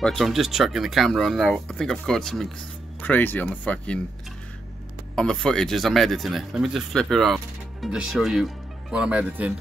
Right, so I'm just chucking the camera on now. I think I've caught something crazy on the fucking on the footage as I'm editing it. Let me just flip it around and just show you what I'm editing.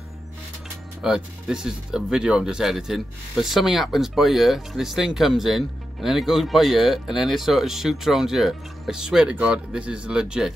Right, this is a video I'm just editing. But something happens by here. This thing comes in and then it goes by here and then it sort of shoots around here. I swear to God, this is legit.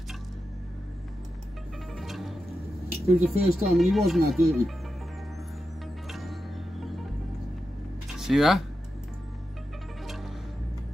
It was the first time and he wasn't that dirty. See that?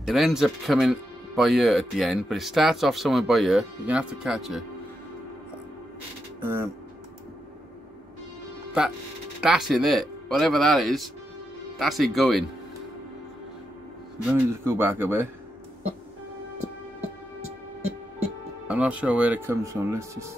It ends up coming by here at the end, but it starts off somewhere by here. You're gonna have to catch it. Um, that that's it there. Whatever that is, that's it going. Let me just go back a bit. I'm not sure where it comes from. Let's just.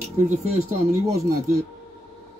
It was the first time and he wasn't that dirty.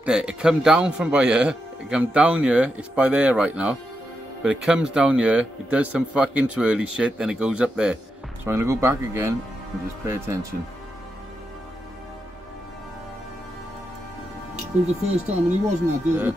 There, it come down from by here. It come down here. It's by there right now. But it comes down here. It does some fucking twirly shit. Then it goes up there. So I'm gonna go back again and just pay attention. It was the first time and he wasn't that dirty. Yeah.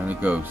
And it goes.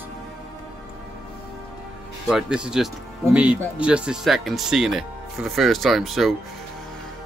Right, this is just Well, me just a second seeing it for the first time. So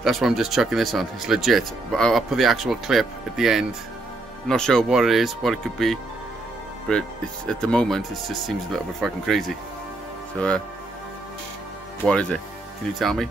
that's why I'm just chucking this on. It's legit. But I'll, I'll put the actual clip at the end. I'm not sure what it is, what it could be. But at the moment, it just seems a little bit fucking crazy. So, uh, what is it? Can you tell me?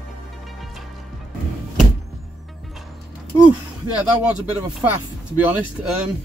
Oof, yeah, that was a bit of a faff, to be honest. Um,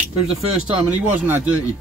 it was the first time and he wasn't that dirty.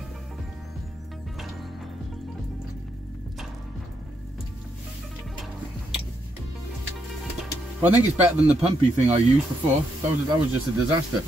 I think it's better than the pumpy thing I used before. That was that was just a disaster.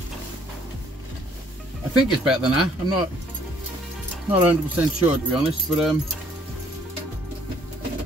I think it's better than that. I'm not not 100% sure to be honest, but um,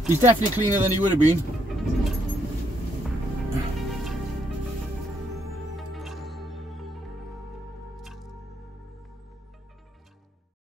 he's definitely cleaner than he would have been.